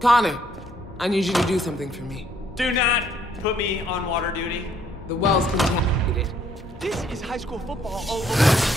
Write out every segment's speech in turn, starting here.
Connor, I need you to do something for me. Do not put me on water duty. The well's contaminated. This is high school football all over.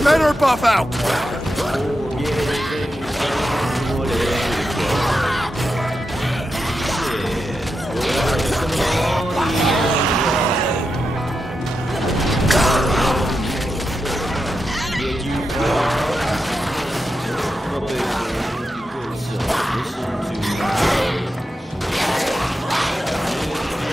That better buff out!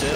Good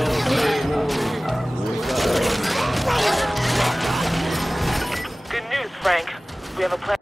news, Frank. We have a plan.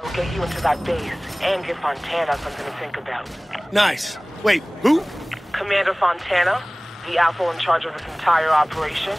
We'll get you into that base and give Fontana something to think about. Nice. Wait, who? Commander Fontana, the asshole in charge of this entire operation.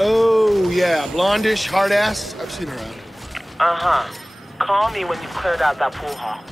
Oh, yeah, blondish, hard ass. I've seen her around. Uh-huh. Call me when you've cleared out that pool hall.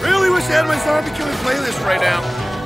Really wish I had my zombie killing playlist right now.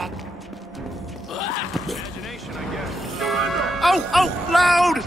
back. Imagination, I guess. Oh, oh, loud!